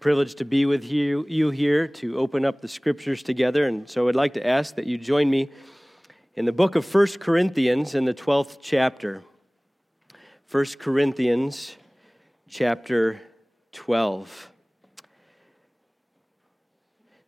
Privileged to be with you, you here to open up the scriptures together. And so I'd like to ask that you join me in the book of First Corinthians in the 12th chapter. First Corinthians chapter 12.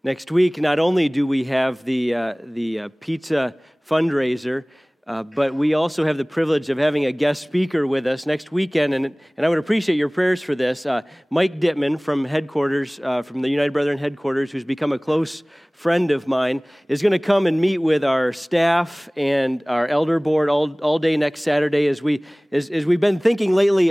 Next week, not only do we have the, uh, the uh, pizza fundraiser, uh, but we also have the privilege of having a guest speaker with us next weekend, and, and I would appreciate your prayers for this. Uh, Mike Dittman from headquarters, uh, from the United Brethren headquarters, who's become a close friend of mine, is going to come and meet with our staff and our elder board all, all day next Saturday as, we, as, as we've been thinking lately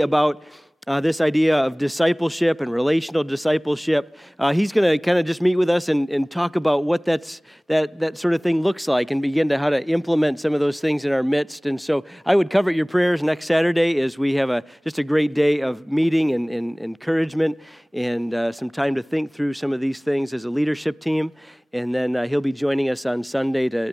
about uh, this idea of discipleship and relational discipleship. Uh, he's going to kind of just meet with us and, and talk about what that's, that, that sort of thing looks like and begin to how to implement some of those things in our midst. And so I would cover your prayers next Saturday as we have a, just a great day of meeting and, and encouragement and uh, some time to think through some of these things as a leadership team. And then uh, he'll be joining us on Sunday to,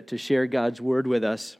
to share God's word with us.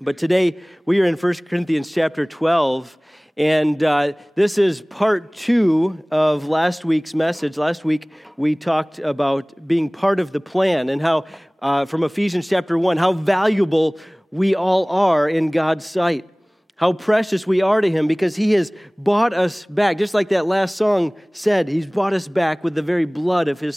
But today we are in 1 Corinthians chapter 12. And uh, this is part two of last week's message. Last week, we talked about being part of the plan and how, uh, from Ephesians chapter one, how valuable we all are in God's sight. How precious we are to Him because He has bought us back. Just like that last song said, He's bought us back with the very blood of His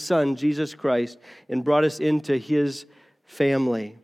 Son, Jesus Christ, and brought us into His family.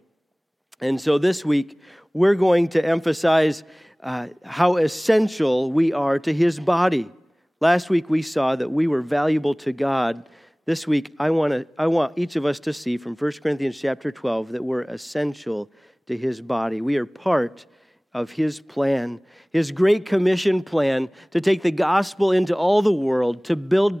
And so this week, we're going to emphasize uh, how essential we are to his body. Last week we saw that we were valuable to God. This week I want, to, I want each of us to see from 1 Corinthians chapter 12 that we're essential to his body. We are part of his plan, his great commission plan to take the gospel into all the world, to build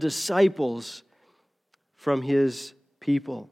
disciples from his people.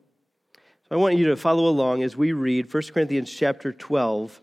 So I want you to follow along as we read 1 Corinthians chapter 12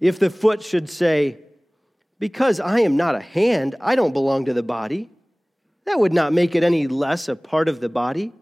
If the foot should say, Because I am not a hand, I don't belong to the body, that would not make it any less a part of the body.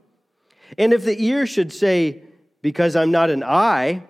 And if the ear should say, Because I'm not an eye,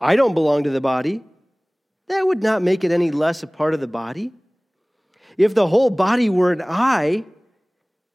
I don't belong to the body, that would not make it any less a part of the body. If the whole body were an eye,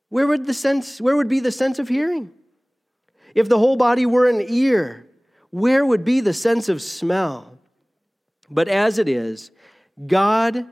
where would the sense where would be the sense of hearing? If the whole body were an ear, where would be the sense of smell? But as it is, God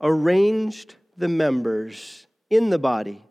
arranged the members in the body,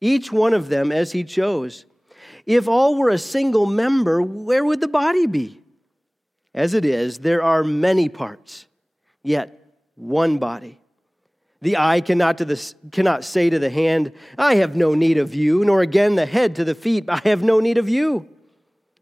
each one of them as he chose. If all were a single member, where would the body be? As it is, there are many parts, yet one body. The eye cannot, to the, cannot say to the hand, I have no need of you, nor again the head to the feet, I have no need of you.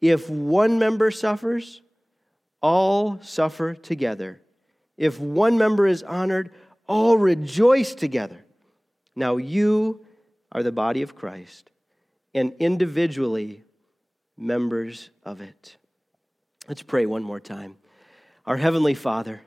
If one member suffers, all suffer together. If one member is honored, all rejoice together. Now you are the body of Christ, and individually members of it. Let's pray one more time. Our Heavenly Father,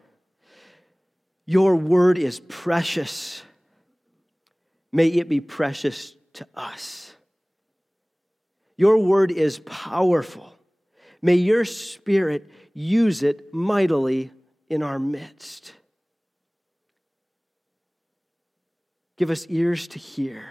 your word is precious. May it be precious to us. Your word is powerful. May your spirit use it mightily in our midst. Give us ears to hear.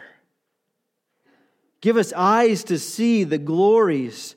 Give us eyes to see the glories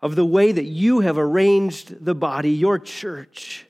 of the way that you have arranged the body, your church,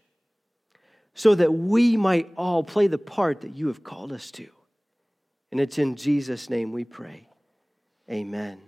so that we might all play the part that you have called us to. And it's in Jesus' name we pray. Amen.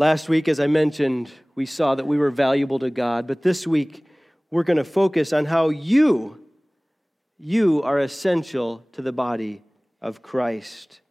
Last week, as I mentioned, we saw that we were valuable to God, but this week we're going to focus on how you, you are essential to the body of Christ.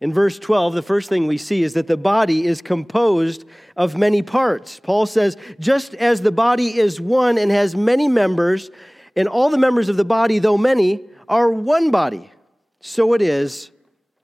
In verse 12, the first thing we see is that the body is composed of many parts. Paul says, just as the body is one and has many members, and all the members of the body, though many, are one body, so it is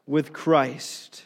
with Christ.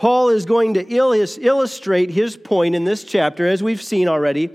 Paul is going to illustrate his point in this chapter, as we've seen already,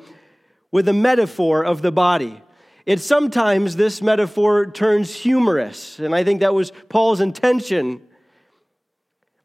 with a metaphor of the body. It sometimes this metaphor turns humorous, and I think that was Paul's intention.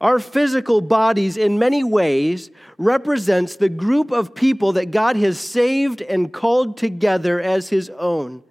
Our physical bodies, in many ways, represents the group of people that God has saved and called together as his own.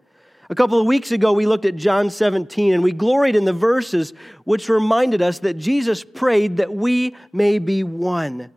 A couple of weeks ago, we looked at John 17 and we gloried in the verses which reminded us that Jesus prayed that we may be one.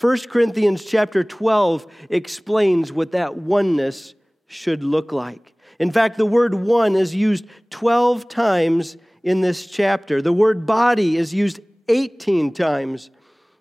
1 Corinthians chapter 12 explains what that oneness should look like. In fact, the word one is used 12 times in this chapter. The word body is used 18 times.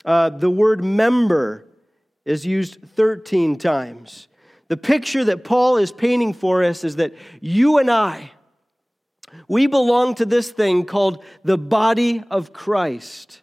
Uh, the word member is used 13 times. The picture that Paul is painting for us is that you and I, we belong to this thing called the body of Christ.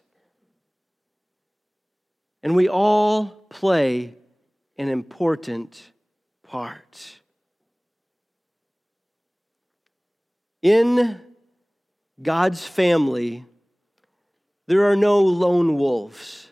And we all play an important part. In God's family, there are no lone wolves.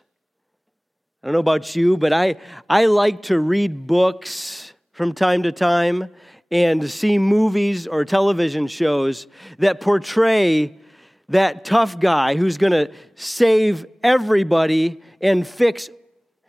I don't know about you, but I, I like to read books from time to time and see movies or television shows that portray that tough guy who's going to save everybody and fix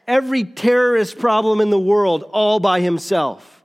every terrorist problem in the world all by himself.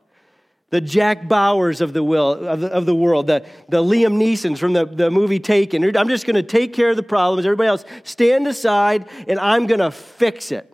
The Jack Bauers of the, will, of the, of the world, the, the Liam Neesons from the, the movie Taken. I'm just going to take care of the problems. Everybody else, stand aside, and I'm going to fix it.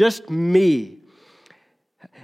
Just me.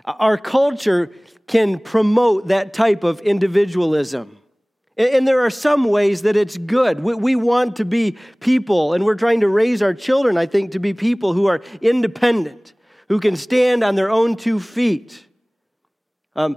Our culture can promote that type of individualism. And there are some ways that it's good. We want to be people, and we're trying to raise our children, I think, to be people who are independent, who can stand on their own two feet. Um,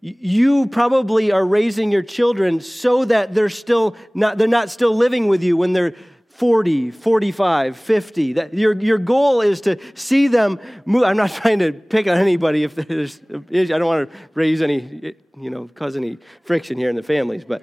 you probably are raising your children so that they're still not, they're not still living with you when they're 40, 45, 50. That your, your goal is to see them move. I'm not trying to pick on anybody if there's, I don't want to raise any, you know, cause any friction here in the families, but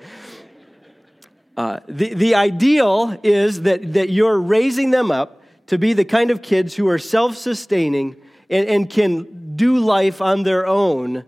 uh, the, the ideal is that, that you're raising them up to be the kind of kids who are self sustaining and, and can do life on their own.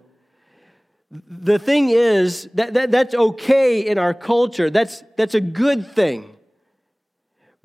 The thing is that, that that's okay in our culture. That's, that's a good thing.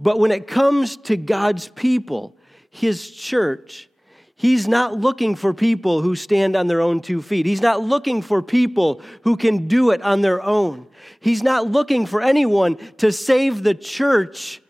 But when it comes to God's people, His church, He's not looking for people who stand on their own two feet. He's not looking for people who can do it on their own. He's not looking for anyone to save the church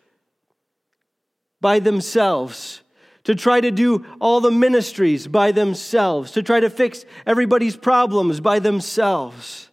by themselves, to try to do all the ministries by themselves, to try to fix everybody's problems by themselves.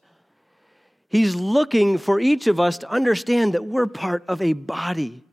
He's looking for each of us to understand that we're part of a body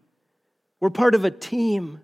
we're part of a team,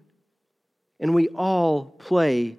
and we all play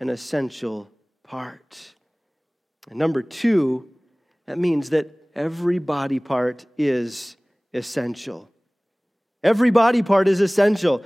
an essential part. And number two, that means that every body part is essential. Every body part is essential.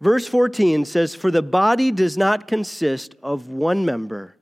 Verse 14 says, For the body does not consist of one member,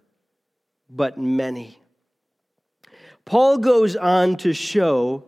but many. Paul goes on to show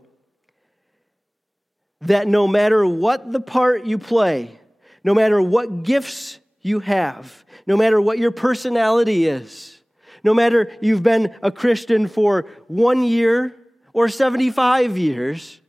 that no matter what the part you play, no matter what gifts you have, no matter what your personality is, no matter you've been a Christian for one year or 75 years,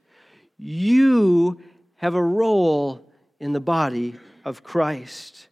you have a role in the body of Christ.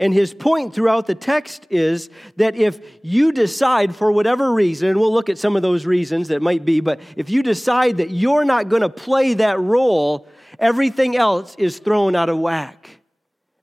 And his point throughout the text is that if you decide, for whatever reason, and we'll look at some of those reasons that might be, but if you decide that you're not going to play that role, everything else is thrown out of whack.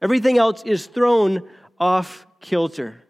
Everything else is thrown off kilter.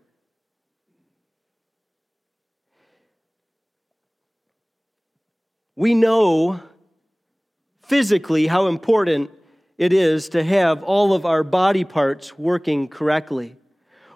We know physically how important it is to have all of our body parts working correctly.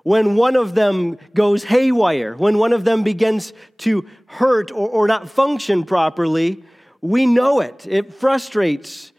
When one of them goes haywire, when one of them begins to hurt or, or not function properly, we know it. It frustrates,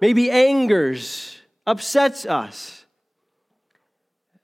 maybe angers, upsets us.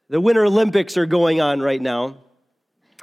The Winter Olympics are going on right now.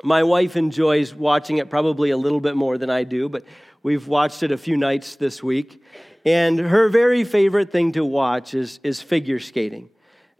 My wife enjoys watching it probably a little bit more than I do, but we've watched it a few nights this week. And her very favorite thing to watch is, is figure skating.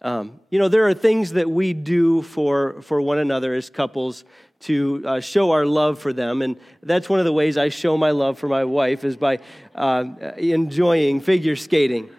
Um, you know, there are things that we do for, for one another as couples to uh, show our love for them. And that's one of the ways I show my love for my wife is by uh, enjoying figure skating.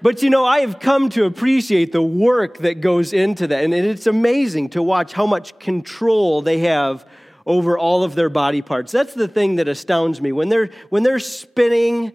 But you know, I have come to appreciate the work that goes into that. And it's amazing to watch how much control they have over all of their body parts. That's the thing that astounds me. When they're, when they're spinning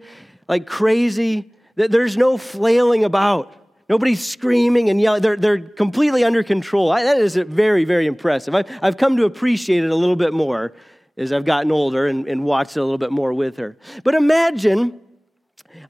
like crazy. There's no flailing about. Nobody's screaming and yelling. They're, they're completely under control. I, that is very, very impressive. I've, I've come to appreciate it a little bit more as I've gotten older and, and watched it a little bit more with her. But imagine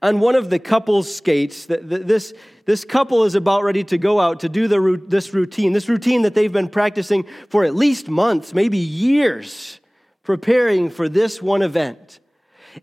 on one of the couple's skates that this, this couple is about ready to go out to do the, this routine, this routine that they've been practicing for at least months, maybe years, preparing for this one event.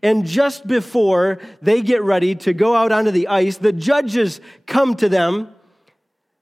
And just before they get ready to go out onto the ice, the judges come to them,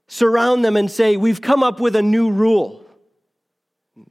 surround them, and say, We've come up with a new rule.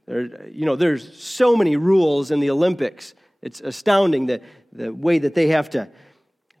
There, you know, there's so many rules in the Olympics. It's astounding the, the way that they have to,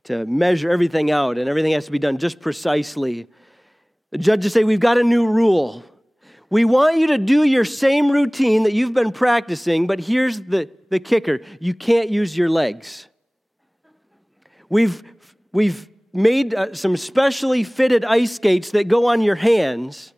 to measure everything out, and everything has to be done just precisely. The judges say, We've got a new rule. We want you to do your same routine that you've been practicing, but here's the, the kicker you can't use your legs. We've, we've made uh, some specially fitted ice skates that go on your hands,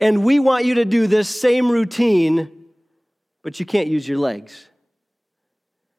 and we want you to do this same routine, but you can't use your legs.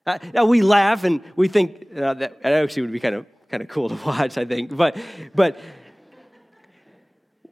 Uh, now we laugh and we think uh, that, that actually would be kind of kind of cool to watch, I think, but but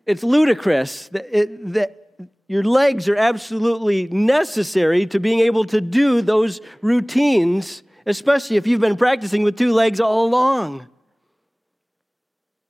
it's ludicrous that, it, that your legs are absolutely necessary to being able to do those routines, especially if you've been practicing with two legs all along.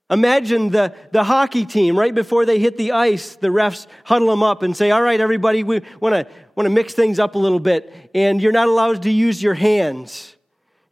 Imagine the, the hockey team right before they hit the ice, the refs huddle them up and say, All right, everybody, we want to want to mix things up a little bit, and you're not allowed to use your hands.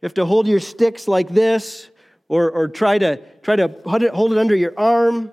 You have to hold your sticks like this, or, or try to try to hold it, hold it under your arm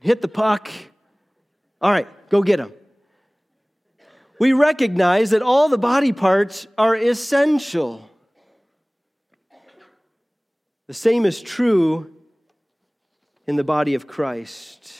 hit the puck. All right, go get them. We recognize that all the body parts are essential. The same is true in the body of Christ.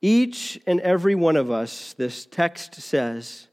Each and every one of us, this text says,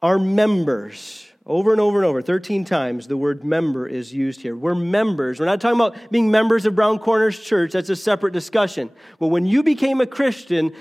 are members over and over and over, 13 times, the word member is used here. We're members. We're not talking about being members of Brown Corners Church. That's a separate discussion. But when you became a Christian,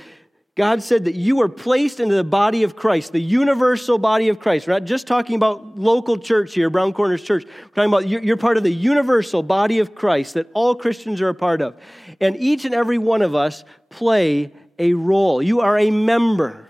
God said that you were placed into the body of Christ, the universal body of Christ. We're not just talking about local church here, Brown Corners Church. We're talking about you're part of the universal body of Christ that all Christians are a part of. And each and every one of us play a role. You are a member.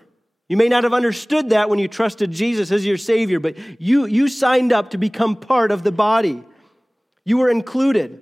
You may not have understood that when you trusted Jesus as your Savior, but you, you signed up to become part of the body. You were included.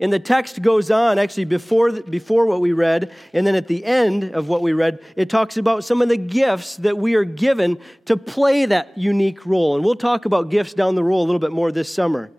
And the text goes on, actually, before, before what we read, and then at the end of what we read, it talks about some of the gifts that we are given to play that unique role. And we'll talk about gifts down the road a little bit more this summer.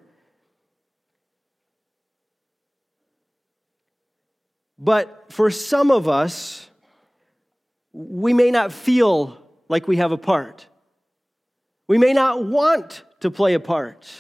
But for some of us, we may not feel like we have a part. We may not want to play a part.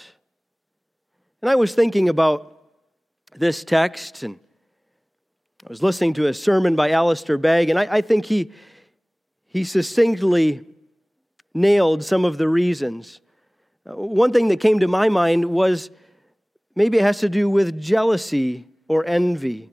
And I was thinking about this text, and I was listening to a sermon by Alistair Begg, and I, I think he, he succinctly nailed some of the reasons. Uh, one thing that came to my mind was maybe it has to do with jealousy or envy.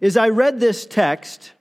As I read this text,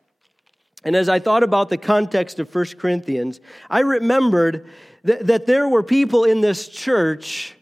and as I thought about the context of 1 Corinthians, I remembered that, there were people in this church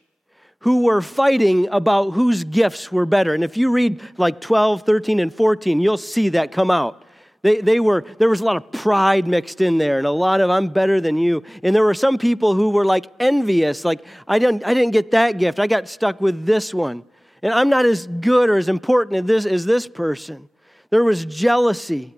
who were fighting about whose gifts were better. And if you read like 12, 13, and 14, you'll see that come out. They, they were, there was a lot of pride mixed in there and a lot of I'm better than you. And there were some people who were like envious, like, I didn't, I didn't get that gift. I got stuck with this one. And I'm not as good or as important as this, as this person. There was jealousy.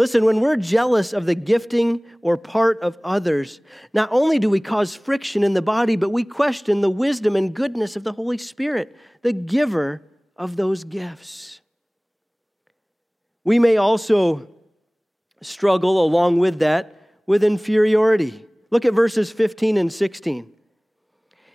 Listen, when we're jealous of the gifting or part of others, not only do we cause friction in the body, but we question the wisdom and goodness of the Holy Spirit, the giver of those gifts. We may also struggle along with that with inferiority. Look at verses 15 and 16.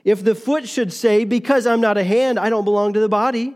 If the foot should say, Because I'm not a hand, I don't belong to the body,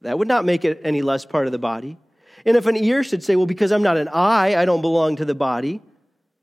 that would not make it any less part of the body. And if an ear should say, Well, because I'm not an eye, I don't belong to the body,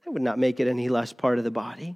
that would not make it any less part of the body.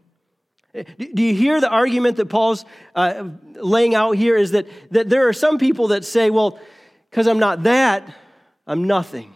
Do you hear the argument that Paul's uh, laying out here? Is that, that there are some people that say, Well, because I'm not that, I'm nothing.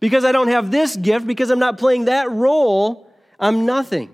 Because I don't have this gift, because I'm not playing that role, I'm nothing.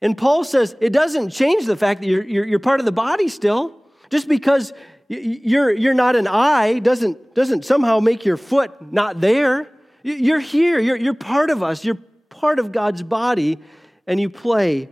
And Paul says it doesn't change the fact that you're, you're, you're part of the body still. Just because you're, you're not an eye doesn't, doesn't somehow make your foot not there. You're here, you're, you're part of us, you're part of God's body, and you play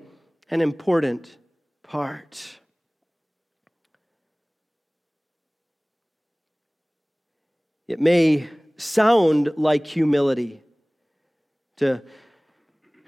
an important part. It may sound like humility to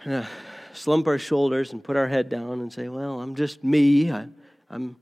uh, slump our shoulders and put our head down and say, Well, I'm just me. I, I'm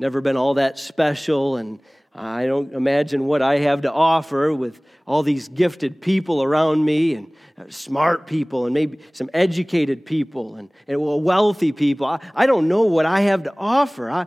never been all that special, and I don't imagine what I have to offer with all these gifted people around me and uh, smart people and maybe some educated people and, and wealthy people. I, I don't know what I have to offer. I,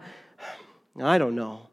I don't know.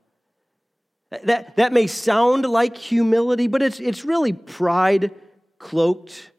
That, that may sound like humility, but it's, it's really pride cloaked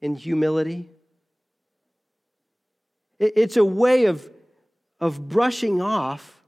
in humility. It, it's a way of, of brushing off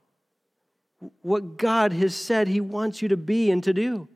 what God has said He wants you to be and to do.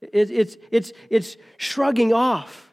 It, it's, it's, it's shrugging off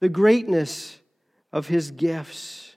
the greatness of His gifts.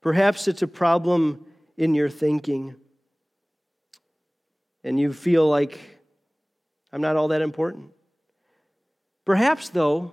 Perhaps it's a problem in your thinking. And you feel like I'm not all that important. Perhaps, though,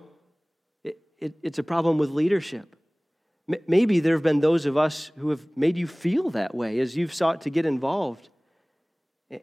it, it, it's a problem with leadership. Maybe there have been those of us who have made you feel that way as you've sought to get involved.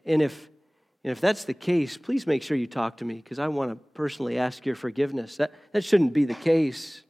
And if, and if that's the case, please make sure you talk to me because I want to personally ask your forgiveness. That, that shouldn't be the case.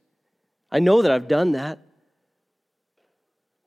I know that I've done that.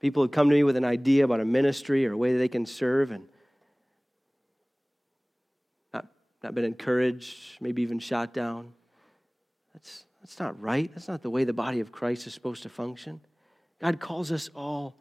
People have come to me with an idea about a ministry or a way that they can serve and not, not been encouraged, maybe even shot down. That's, that's not right. That's not the way the body of Christ is supposed to function. God calls us all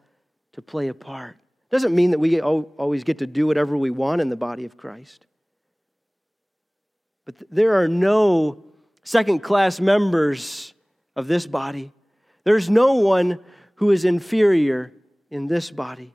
to play a part. Doesn't mean that we always get to do whatever we want in the body of Christ. But there are no second class members of this body. There's no one who is inferior in this body.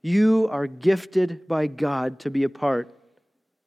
You are gifted by God to be a part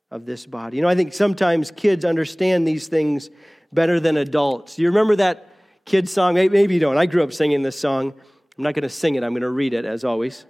of this body. You know, I think sometimes kids understand these things better than adults. You remember that kid song? Maybe you don't. I grew up singing this song. I'm not going to sing it, I'm going to read it as always.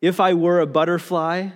If I were a butterfly,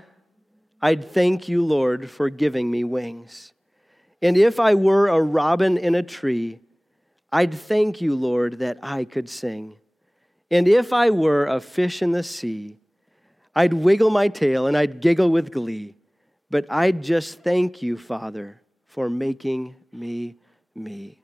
I'd thank you, Lord, for giving me wings. And if I were a robin in a tree, I'd thank you, Lord, that I could sing. And if I were a fish in the sea, I'd wiggle my tail and I'd giggle with glee. But I'd just thank you, Father, for making me me.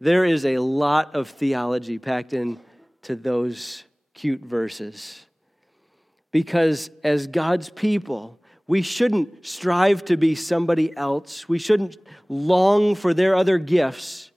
There is a lot of theology packed into those cute verses. Because as God's people, we shouldn't strive to be somebody else. We shouldn't long for their other gifts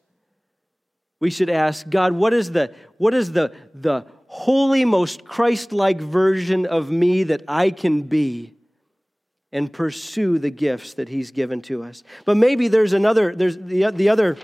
we should ask God, what is the, what is the, the holy, most Christ like version of me that I can be? And pursue the gifts that He's given to us. But maybe there's another, there's the, the other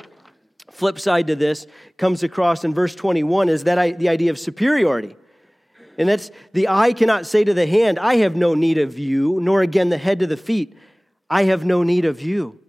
flip side to this comes across in verse 21 is that I, the idea of superiority. And that's the eye cannot say to the hand, I have no need of you, nor again the head to the feet, I have no need of you.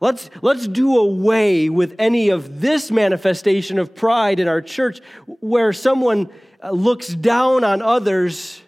Let's, let's do away with any of this manifestation of pride in our church where someone uh, looks down on others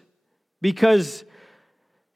because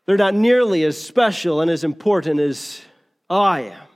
They're not nearly as special and as important as I am.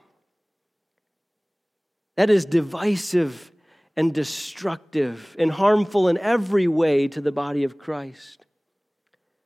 That is divisive and destructive and harmful in every way to the body of Christ.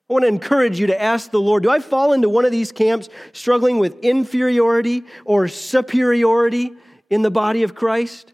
I want to encourage you to ask the Lord Do I fall into one of these camps struggling with inferiority or superiority in the body of Christ?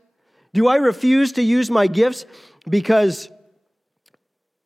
Do I refuse to use my gifts because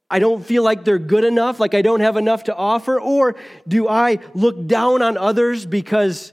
I don't feel like they're good enough, like I don't have enough to offer? Or do I look down on others because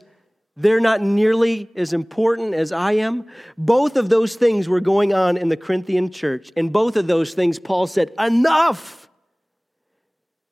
they're not nearly as important as I am? Both of those things were going on in the Corinthian church. And both of those things, Paul said, Enough!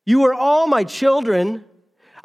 You are all my children.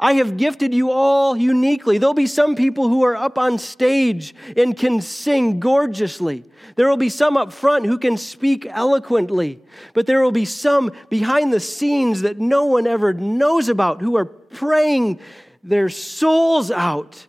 I have gifted you all uniquely. There'll be some people who are up on stage and can sing gorgeously. There will be some up front who can speak eloquently. But there will be some behind the scenes that no one ever knows about who are praying their souls out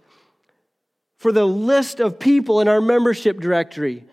for the list of people in our membership directory.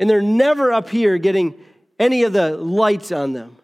And they're never up here getting any of the lights on them.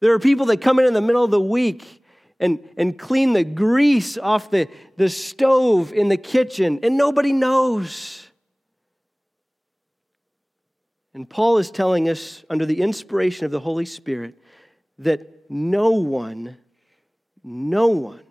There are people that come in in the middle of the week and, and clean the grease off the, the stove in the kitchen, and nobody knows. And Paul is telling us, under the inspiration of the Holy Spirit, that no one, no one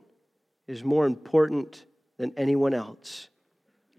is more important than anyone else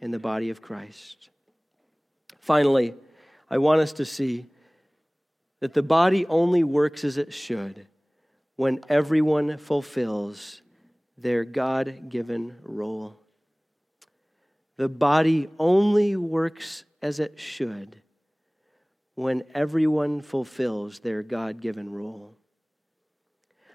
in the body of Christ. Finally, I want us to see that the body only works as it should when everyone fulfills their God given role. The body only works as it should when everyone fulfills their God given role.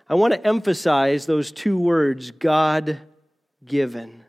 I want to emphasize those two words, God given.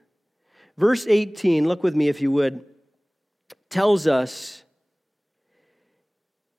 Verse 18, look with me if you would, tells us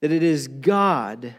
that it is God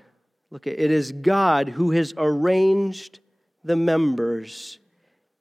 Look, it is God who has arranged the members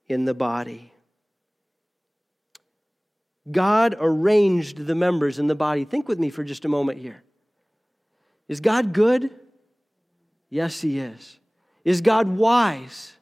in the body. God arranged the members in the body. Think with me for just a moment here. Is God good? Yes, He is. Is God wise?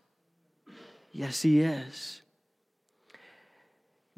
Yes, He is.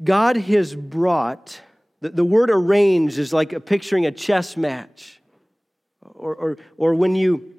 God has brought, the, the word arrange is like a, picturing a chess match. Or, or, or when you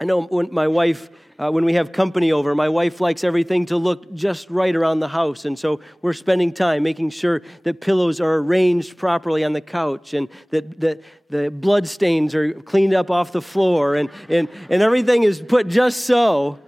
I know when my wife, uh, when we have company over, my wife likes everything to look just right around the house. And so we're spending time making sure that pillows are arranged properly on the couch and that, that the blood stains are cleaned up off the floor and, and, and everything is put just so.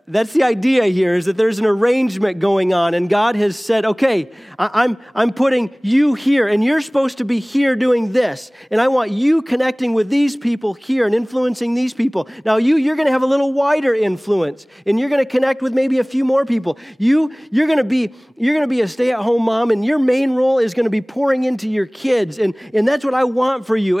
That's the idea here is that there's an arrangement going on, and God has said, okay, I'm, I'm putting you here, and you're supposed to be here doing this. And I want you connecting with these people here and influencing these people. Now, you, you're going to have a little wider influence, and you're going to connect with maybe a few more people. You, you're going to be, you're going to be a stay at home mom, and your main role is going to be pouring into your kids. And, and that's what I want for you.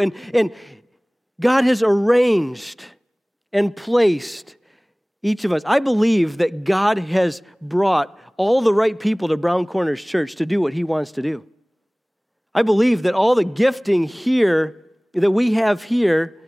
And, and God has arranged and placed each of us. I believe that God has brought all the right people to Brown Corners Church to do what He wants to do. I believe that all the gifting here that we have here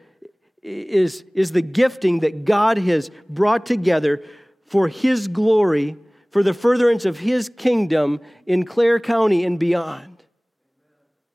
is, is the gifting that God has brought together for His glory, for the furtherance of His kingdom in Clare County and beyond.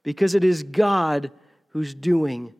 Because it is God who's doing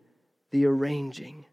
the arranging.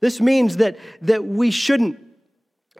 This means that, that we shouldn't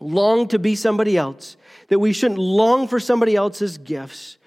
long to be somebody else, that we shouldn't long for somebody else's gifts,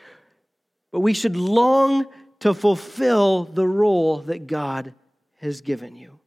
but we should long to fulfill the role that God has given you.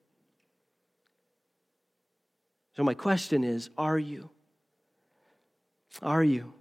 So, my question is are you? Are you?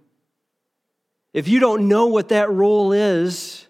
If you don't know what that role is,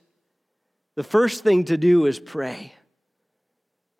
the first thing to do is pray.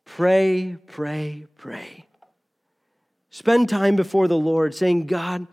Pray, pray, pray. Spend time before the Lord saying, God,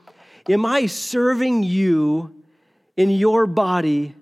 am I serving you in your body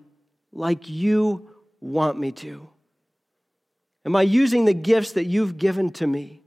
like you want me to? Am I using the gifts that you've given to me?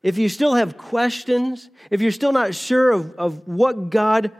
If you still have questions, if you're still not sure of, of what God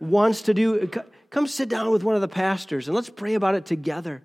wants to do, come sit down with one of the pastors and let's pray about it together.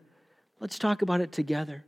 Let's talk about it together.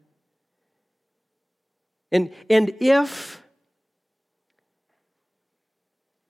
And, and if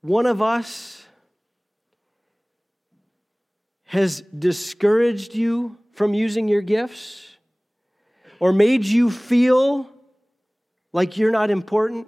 one of us has discouraged you from using your gifts or made you feel like you're not important,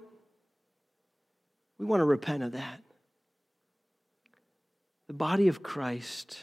we want to repent of that. The body of Christ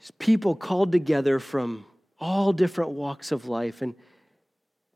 is people called together from all different walks of life and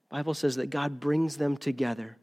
Bible says that God brings them together.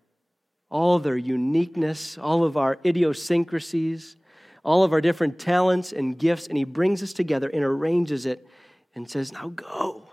All their uniqueness, all of our idiosyncrasies, all of our different talents and gifts, and He brings us together and arranges it and says, Now go,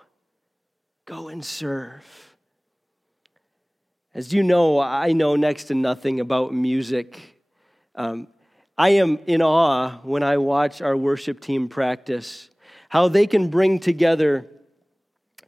go and serve. As you know, I know next to nothing about music. Um, I am in awe when I watch our worship team practice, how they can bring together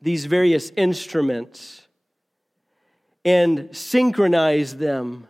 these various instruments and synchronize them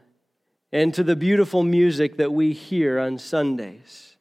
into the beautiful music that we hear on Sundays.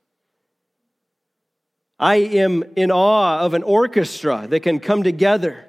I am in awe of an orchestra that can come together,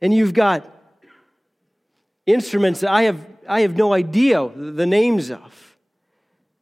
and you've got instruments that I have, I have no idea the names of.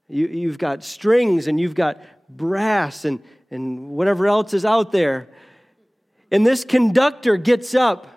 You, you've got strings, and you've got brass, and, and whatever else is out there. And this conductor gets up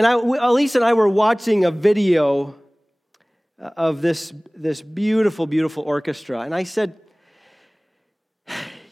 and I, Elise and I were watching a video uh, of this, this beautiful, beautiful orchestra. And I said,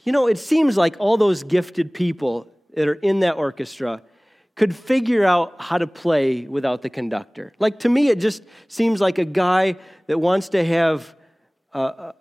you know, it seems like all those gifted people that are in that orchestra could figure out how to play without the conductor. Like to me, it just seems like a guy that wants to have uh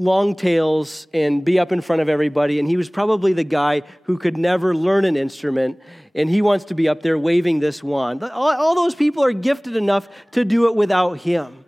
long tails and be up in front of everybody. And he was probably the guy who could never learn an instrument. And he wants to be up there waving this wand. All, all those people are gifted enough to do it without him.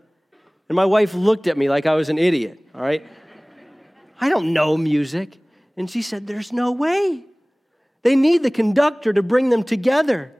And my wife looked at me like I was an idiot, all right? I don't know music. And she said, There's no way. They need the conductor to bring them together.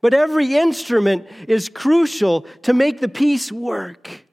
But every instrument is crucial to make the piece work.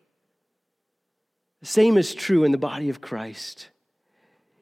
Same is true in the body of Christ.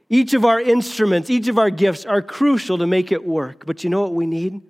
Each of our instruments, each of our gifts are crucial to make it work. But you know what we need?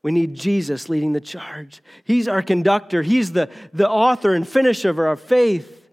We need Jesus leading the charge. He's our conductor, He's the, the author and finisher of our faith.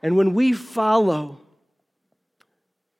And when we follow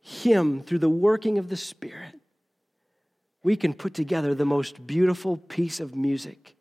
Him through the working of the Spirit, we can put together the most beautiful piece of music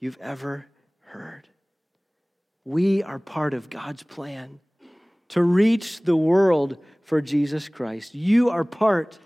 you've ever heard. We are part of God's plan to reach the world for Jesus Christ. You are part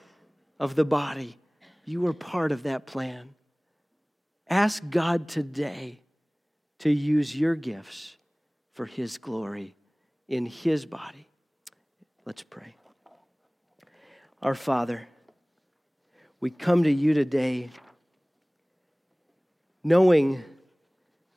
of the body, you are part of that plan. Ask God today to use your gifts for His glory in His body. Let's pray. Our Father, we come to you today knowing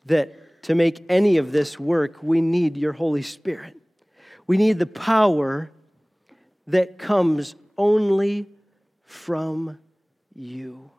that to make any of this work, we need your Holy Spirit. We need the power that comes only from you.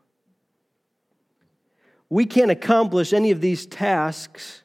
We can't accomplish any of these tasks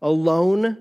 alone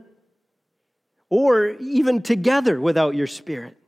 or even together without your Spirit.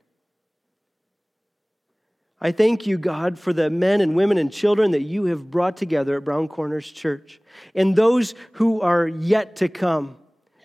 I thank you, God, for the men and women and children that you have brought together at Brown Corners Church and those who are yet to come,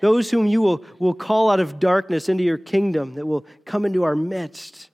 those whom you will, will call out of darkness into your kingdom that will come into our midst.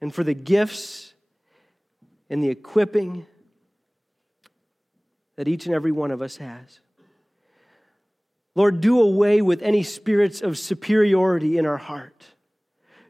And for the gifts and the equipping that each and every one of us has. Lord, do away with any spirits of superiority in our heart.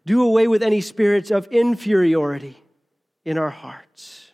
Do away with any spirits of inferiority in our hearts.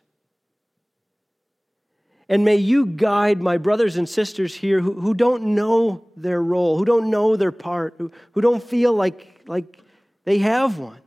And may you guide my brothers and sisters here who, who don't know their role, who don't know their part, who, who don't feel like, like they have one.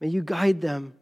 May you guide them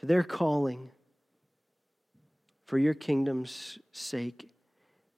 to their calling for your kingdom's sake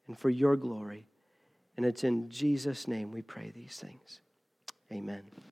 and for your glory. And it's in Jesus' name we pray these things. Amen.